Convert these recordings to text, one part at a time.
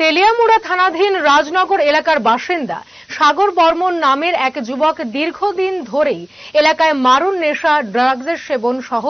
তেলিয়ামুড়া থানাধীন রাজনগর এলাকার বাসিন্দা সাগর বর্মন নামের এক যুবক দীর্ঘদিন ধরেই এলাকায় মারুন নেশা, ড্রাগসের সেবন সহ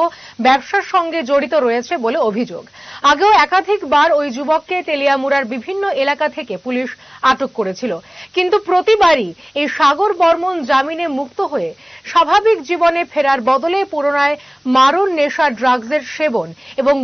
ব্যবসার সঙ্গে জড়িত রয়েছে বলে অভিযোগ। আগেও একাধিকবার ওই যুবককে তেলিয়ামুড়ার বিভিন্ন এলাকা থেকে পুলিশ আটক করেছিল। কিন্তু প্রতিবারই এই সাগর বর্মন জামিনে মুক্ত হয়ে স্বাভাবিক জীবনে ফেরার বদলে পুনরায় মারুন নেশা, ড্রাগসের সেবন এবং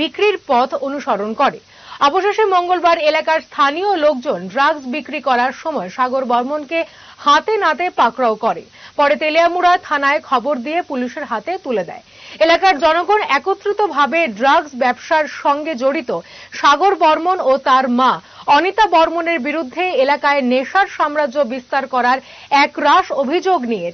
বিক্রির পথ অনুসরণ করে। অবশেষে মঙ্গলবার এলাকার স্থানীয় লোকজন ড্রাগস বিক্রি করার সময় সাগর বর্মনকে হাতে নাতে পাকড়াও করে। পরে তেলিয়ামুড়া থানায় খবর দিয়ে পুলিশের হাতে তুলে দেয়। এলাকার জনগণ একত্রিতভাবে ড্রাগস ব্যবসার সঙ্গে জড়িত সাগর বর্মন ও তার মা অনিতা বর্মনের বিরুদ্ধে এলাকায় নেশার সাম্রাজ্য বিস্তার করার এক রাশ অভিযোগ নিয়ে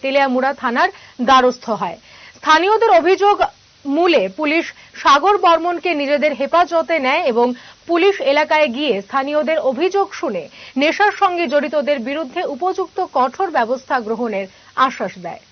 তেলিয়ামুড়া থানার দ্বারস্থ হয়। স্থানীয়দের অভিযোগ মূলে পুলিশ সাগর বর্মনকে নিজেদের হেফাজতে নেয় এবং পুলিশ এলাকায় গিয়ে স্থানীয়দের অভিযোগ শুনে নেশার সঙ্গে জড়িতদের বিরুদ্ধে উপযুক্ত কঠোর ব্যবস্থা গ্রহণের আশ্বাস দেয়।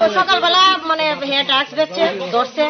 সকালবেলা মানে হে আসবে ধরছে।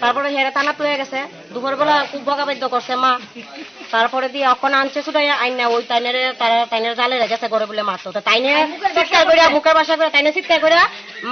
তারপরে হেরে থানা তুলে গেছে। দুপুরবেলা খুব বকাবাদ্য করছে মা। তারপরে দিয়ে অখন আনছে শুধু আইন না ওই তাইনের তারা তাইনের জালে রেখেছে করে বলে মারতো। তো তাইনে চিৎকার করে মুখের বাসা করে তাইনে চিৎকার করে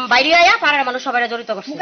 বাইরে আয়া পাড়ার মানুষ সবাই জড়িত করছে।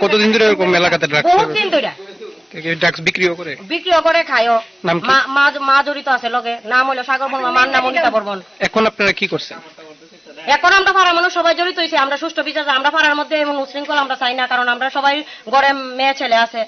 কতদিন ধরে এরকম এলাকাতে ড্রাগস বহুত দিন ধরে ড্রাগস বিক্রিও করে? বিক্রিও করে খায়ও। মা মা- মা জড়িত আছে লগে নাম হইল সাগর বর্মন মার নাম অনিতা বর্মন। এখন আপনারা কি করছেন? এখন আমরা পাড়ার মানুষ সবাই জড়িত হয়েছি, আমরা সুষ্ঠু বিচার, আমরা পাড়ার মধ্যে এবং উশৃঙ্খল আমরা চাই না, কারণ আমরা সবাই ঘরে মেয়ে ছেলে আছে।